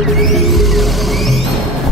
やった!